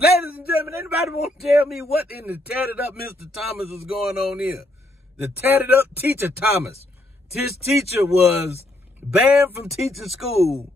Ladies and gentlemen, anybody want to tell me what in the tatted up Mr. Thomas is going on here? The tatted up teacher Thomas. His teacher was banned from teaching school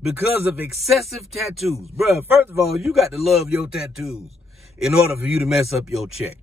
because of excessive tattoos. Bruh, first of all, you got to love your tattoos in order for you to mess up your check.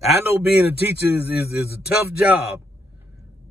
I know being a teacher is, is, is a tough job.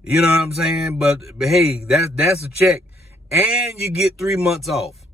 You know what I'm saying? But, but hey, that's, that's a check. And you get three months off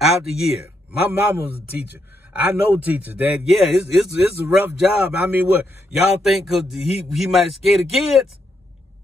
out the year. My mama was a teacher. I know teachers that, yeah, it's, it's, it's a rough job. I mean, what, y'all think cause he, he might scare the kids?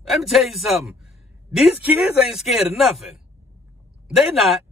Let me tell you something. These kids ain't scared of nothing. They're not.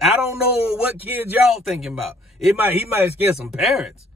I don't know what kids y'all thinking about. It might, he might scare some parents.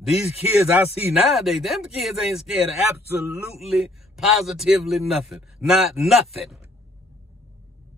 These kids I see nowadays, them kids ain't scared of absolutely, positively nothing. Not nothing.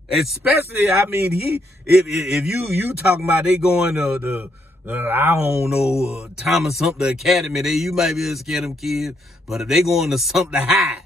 Especially, I mean, he, if, if you, you talking about they going to the, uh, I don't know, uh, Thomas Sumter Academy, they, you might be scared of them kids, but if they going to Sumter High,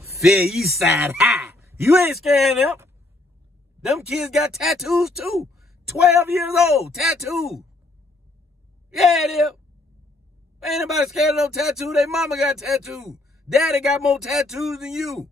Fair East Side High, you ain't scared them. Them kids got tattoos too. 12 years old, tattoo. Yeah, is. Ain't nobody scared of no tattoo. They mama got tattoo. Daddy got more tattoos than you.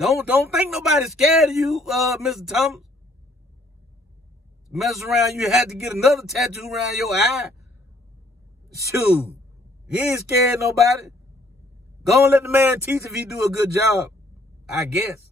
Don't don't think nobody's scared of you, uh, Mr. Thomas. Mess around, you had to get another tattoo around your eye. Shoot. He ain't scared nobody. Go and let the man teach if he do a good job. I guess.